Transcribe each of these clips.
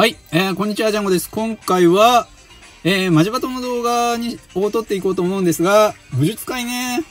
はい、えー、こんにちは、ジャンゴです。今回は、えー、マジバトの動画に、を撮っていこうと思うんですが、武術会ね、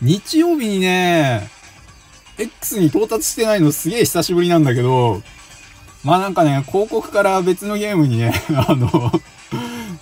日曜日にね、X に到達してないのすげえ久しぶりなんだけど、まあなんかね、広告から別のゲームにね、あの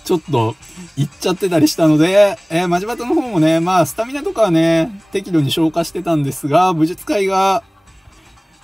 ちょっと行っちゃってたりしたので、えー、マジバトの方もね、まあスタミナとかはね、適度に消化してたんですが、武術会が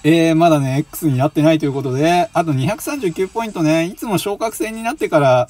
えー、まだね、X になってないということで、あと239ポイントね、いつも昇格戦になってから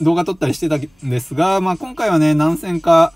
動画撮ったりしてたんですが、まあ今回はね、何戦か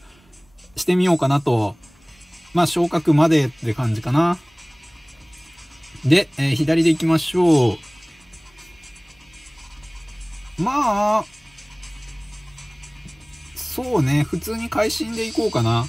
してみようかなと。まあ昇格までって感じかな。で、えー、左で行きましょう。まあ、そうね、普通に会心で行こうかな。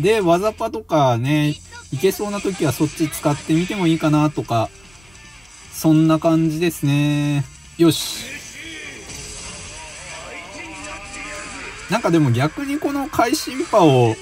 で、技パとかね、いけそうな時はそっち使ってみてもいいかなとか、そんな感じですね。よし。なんかでも逆にこの会心波を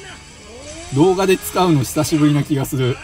動画で使うの久しぶりな気がする。突っ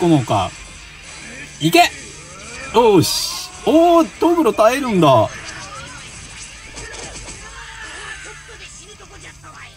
込もうか。いけよしおー、トグロ耐えるんだ。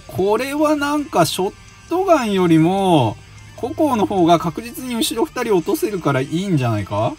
これはなんかショットガンよりも、ココの方が確実に後ろ2人落とせるからいいんじゃないか？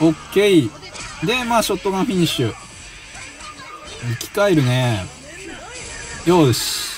オッケー。で、まあ、ショットガンフィニッシュ。生き返るね。よし。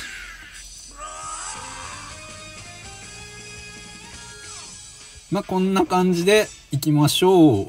まあ、こんな感じで行きましょう。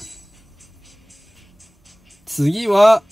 次は、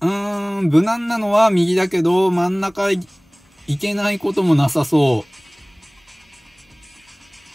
うーん、無難なのは右だけど、真ん中いけないこともなさそ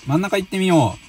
う。真ん中行ってみよう。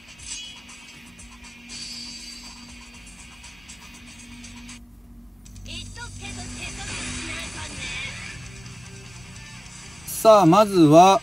さあ、まずは、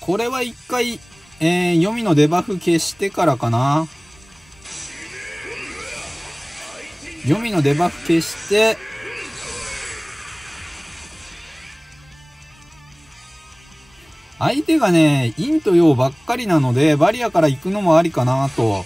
これは一回、えー、読みのデバフ消してからかな。読みのデバフ消して、相手がね、陰と陽ばっかりなので、バリアから行くのもありかなと。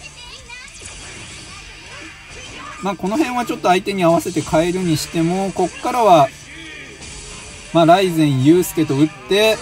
まあ、この辺はちょっと相手に合わせて変えるにしても、こっからは、まあ、ライゼン、ユースケと打って、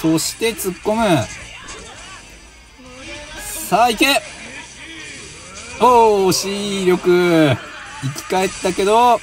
そして突っ込む。さあ、行けおー、視力。生き返ったけど、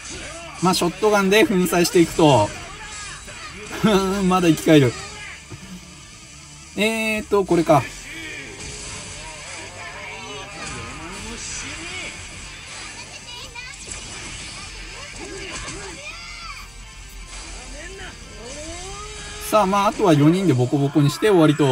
まあ、ショットガンで粉砕していくと。まだ生き返る。えーと、これか。さあ、まあ、あとは4人でボコボコにして終わりと。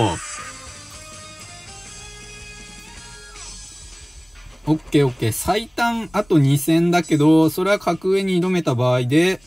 オッケーオッケー。最短あと2戦だけど、それは格上に挑めた場合で、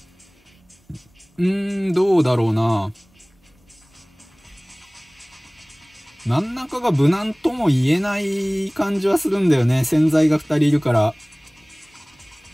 うーん、どうだろうな。真ん中が無難とも言えない感じはするんだよね。洗剤が2人いるから。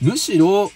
むしろ、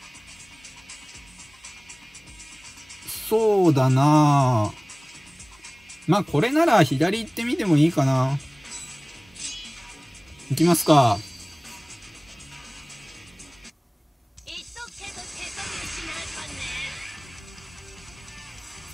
そうだなまあこれなら左行ってみてもいいかな。行きますか。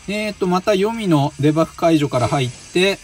えーと、また読みのデバフ解除から入って、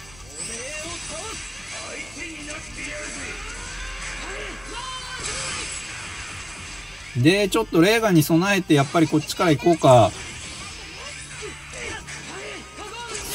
で、ちょっとレーガンに備えて、やっぱりこっちから行こうか。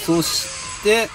そして、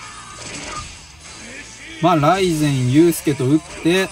まあ、ライゼン、ユースケと打って、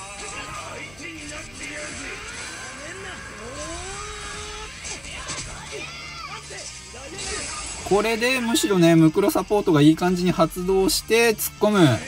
これでむしろね、ムクロサポートがいい感じに発動して突っ込む。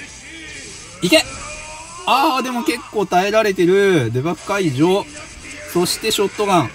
いけああ、でも結構耐えられてる。デバフ解除。そしてショットガン。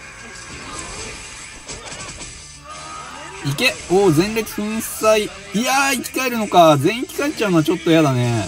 いけおお、前列粉砕。いやー、生き返るのか。全員生き返っちゃうのはちょっと嫌だね。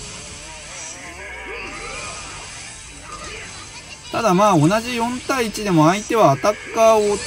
ただまあ、同じ4対1でも相手はアタッカーを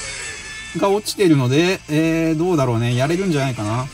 が落ちてるので、えー、どうだろうね。やれるんじゃないかな。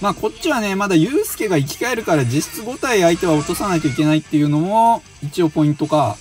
まあこっちはね、まだユうスケが生き返るから実質5体相手は落とさないといけないっていうのも一応ポイントか。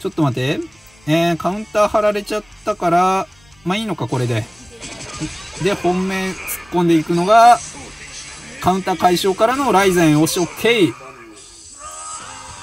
ちょっと待って。えー、カウンター張られちゃったから、まあいいのか、これで。で、本命突っ込んでいくのが、カウンター解消からのライゼン、押し OK。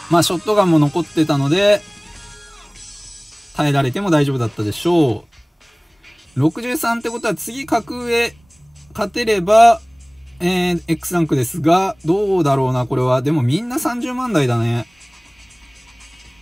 まあ、ショットガンも残ってたので、耐えられても大丈夫だったでしょう。63ってことは次格上勝てれば、えー、X ランクですが、どうだろうな、これは。でもみんな30万台だね。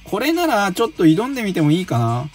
これならちょっと挑んでみてもいいかな。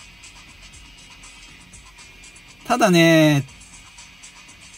ただね、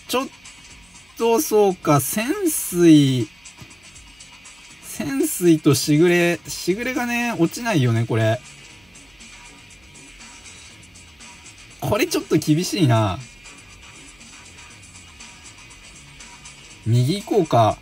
ちょっとそうか、潜水、潜水としぐれ、しぐれがね、落ちないよね、これ。これちょっと厳しいな。右行こうか。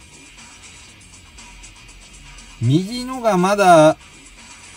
右のがまだ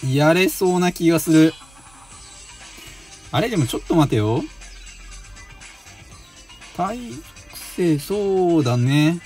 やれそうな気がする。あれでもちょっと待てよ。体育そうだね。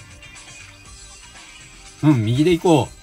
うん、右で行こう。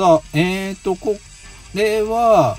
さあ、えーと、これは、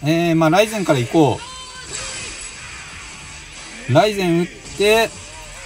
えー、まあ、ライゼンから行こう。ライゼン打って、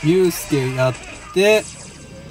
ユースケやって、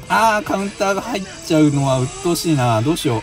あー、カウンターが入っちゃうのは鬱陶しいな。どうしよう。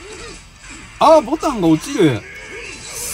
あー、ボタンが落ちる。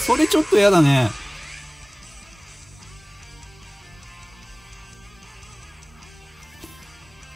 それちょっと嫌だね。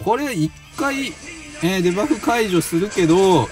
これ一回、えー、デバフ解除するけど、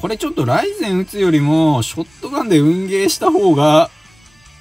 これちょっとライゼン打つよりも、ショットガンで運ゲーした方が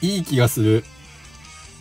いい気がする。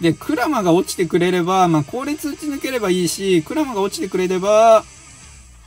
で、クラマが落ちてくれれば、まあ、後列打ち抜ければいいし、クラマが落ちてくれれば、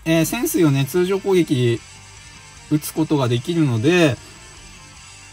えー、潜水をね、通常攻撃打つことができるので、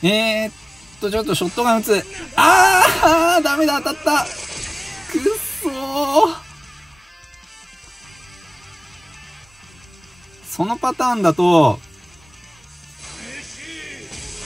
えー、っと、ちょっとショットガン打つ。あーダメだ、当たったくっそーそのパターンだと、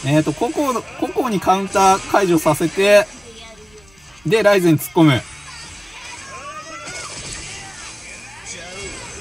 えっ、ー、と、個々、個々にカウンター解除させて、で、ライゼン突っ込む。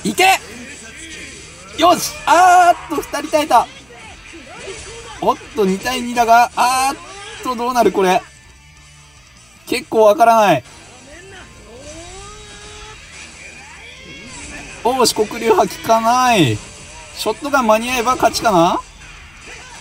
いけよしあーっと、二人耐えたおっと、2対2だが、あーっと、どうなるこれ？結構わからない。おーし、黒竜派効かない。ショットガン間に合えば勝ちかな？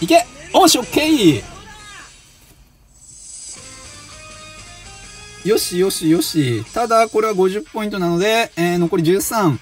いけおし、オッケーよしよしよし。ただ、これは50ポイントなので、えー、残り13。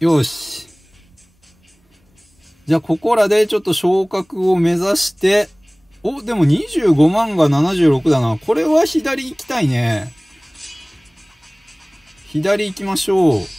よし。じゃあ、ここらでちょっと昇格を目指して、お、でも25万が76だな。これは左行きたいね。左行きましょう。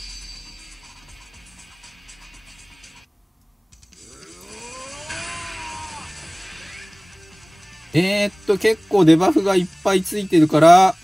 えー、っと、結構デバフがいっぱいついてるから、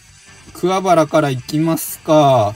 桑原から行きますか。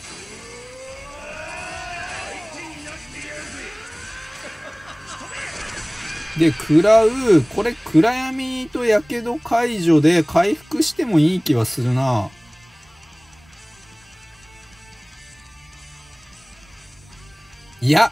で、食らう、これ暗闇と火傷解除で回復してもいい気はするな。いや、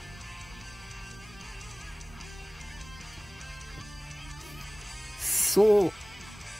そう、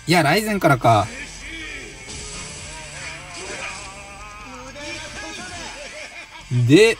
いや、ライゼンからか。で、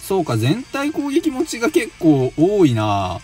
そうか、全体攻撃持ちが結構多いな。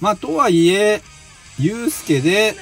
まあ、とはいえ、ユうスケで、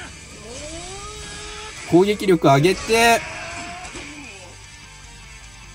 攻撃力上げて、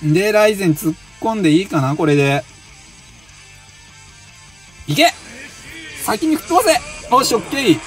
で、ライゼン突っ込んでいいかな、これで。先に吹っ飛ばせよし、オッケー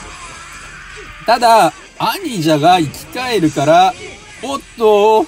ただ、アニジャが生き返るから、おっと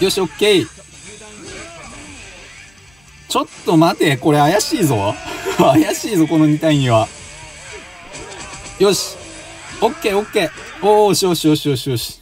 よし、オッケーちょっと待て、これ怪しいぞ。怪しいぞ、この2体には。よし。オッケーオッケー。おーしよしよしよしよし。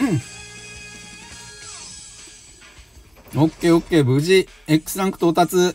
うん。オッケーオッケー。無事、X ランク到達。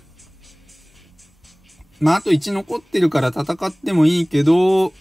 まあ、あと1残ってるから戦ってもいいけど、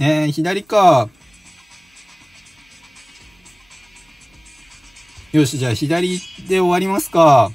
えー、左か。よし、じゃあ左で終わりますか。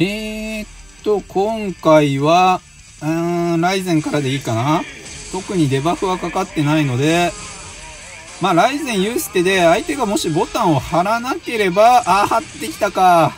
えー、っと、今回は、うん、ライゼンからでいいかな特にデバフはかかってないので、まあ、ライゼンユースケで相手がもしボタンを貼らなければ、あ、貼ってきたか。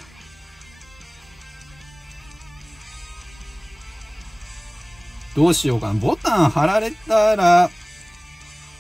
どうしようかな。ボタン貼られたら、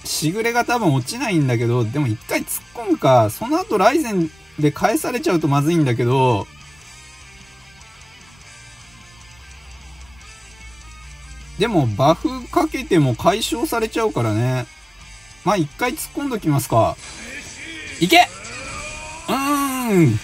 しぐれが多分落ちないんだけど、でも一回突っ込むか。その後ライゼンで返されちゃうとまずいんだけど、でもバフかけても解消されちゃうからね。まあ、一回突っ込んどきますか。いけうーん。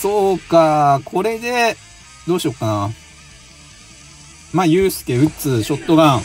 そうか。これで、どうしよっかな。まあ、ゆうすけ、打つ、ショットガン。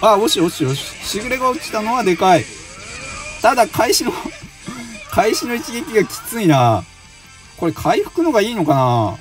あ、おしおしおし。しぐれが落ちたのはでかい。ただ、開始の開始の一撃がきついな。これ回復のがいいのかな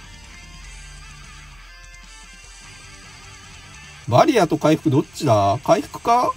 バリアと回復どっちだ？回復か？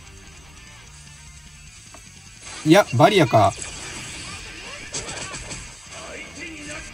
いや、バリアか。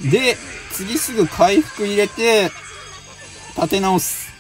で、次すぐ回復入れて、立て直す。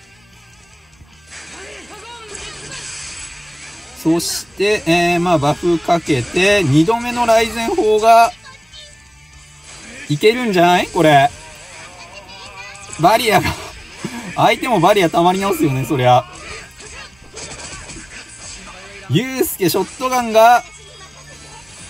そして、えー、まあ、バフかけて、二度目の雷前砲が、いけるんじゃない？これ。バリアが相手もバリア溜まり直すよね、そりゃ。ユうスケショットガンが、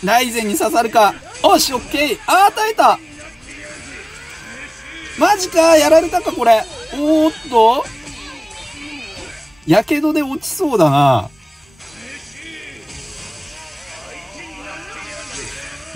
ライゼンに刺さるか。おし、オッケー。あー、耐えた。マジかやられたか、これ。おーっと。やけどで落ちそうだな。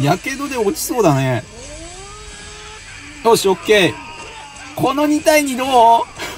やけどで落ちそうだね。よし、オッケー。この2対2どう？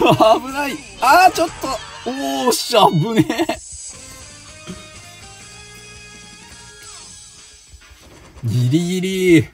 危ない。あー、ちょっと。おーしゃ、危ねえ。ギリギリ。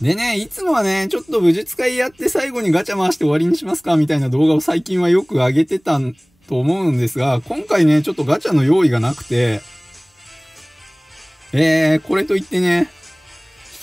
でね、いつもはね、ちょっと武術会やって最後にガチャ回して終わりにしますかみたいな動画を最近はよく上げてたと思うんですが、今回ね、ちょっとガチャの用意がなくて、えー、これといってね、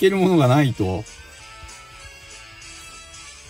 引けるものがないと。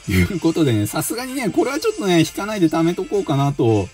いうことでね、さすがにね、これはちょっとね、引かないで貯めとこうかなと。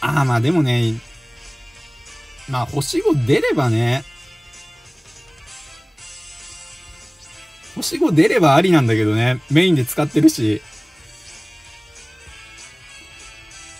ああ、まあでもね、まあ星5出ればね、星5出ればありなんだけどね。メインで使ってるし。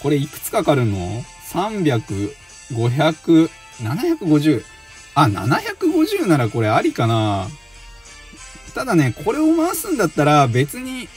これいくつかかるの ?300、500、750。あ、750ならこれありかなただね、これを回すんだったら別に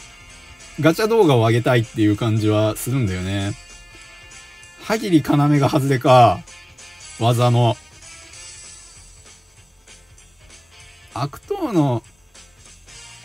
ガチャ動画を上げたいっていう感じはするんだよね。歯切り要が外れか。技の。悪党の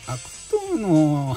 悪党の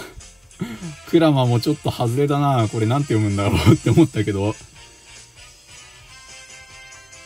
クラマもちょっと外れだな。これなんて読むんだろうって思ったけど。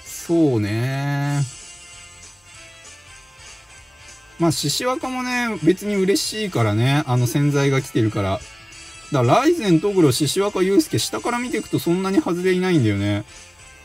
そうね。まあ、獅子若もね、別に嬉しいからね。あの洗剤が来てるから。だから、ライゼン、トグロ、獅子若、ユースケ、下から見ていくとそんなに外れいないんだよね。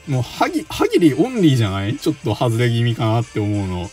もう、はぎ、はぎりオンリーじゃない？ちょっと外れ気味かなって思うの。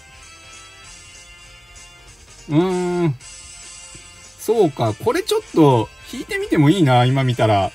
うーん。そうか、これちょっと弾いてみてもいいな、今見たら。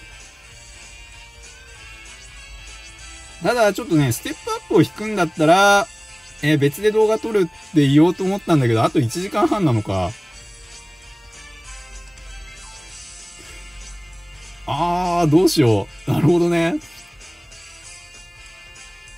ただ、ちょっとね、ステップアップを弾くんだったら、えー、別で動画撮るって言おうと思ったんだけど、あと1時間半なのか。あー、どうしよう。なるほどね。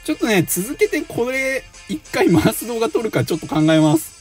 ちょっとね、続けてこれ、一回回す動画撮るかちょっと考えます。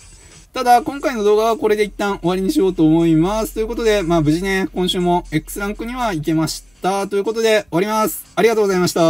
ただ、今回の動画はこれで一旦終わりにしようと思います。ということで、まあ無事ね、今週も X ランクには行けました。ということで、終わります。ありがとうございました。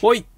ほい。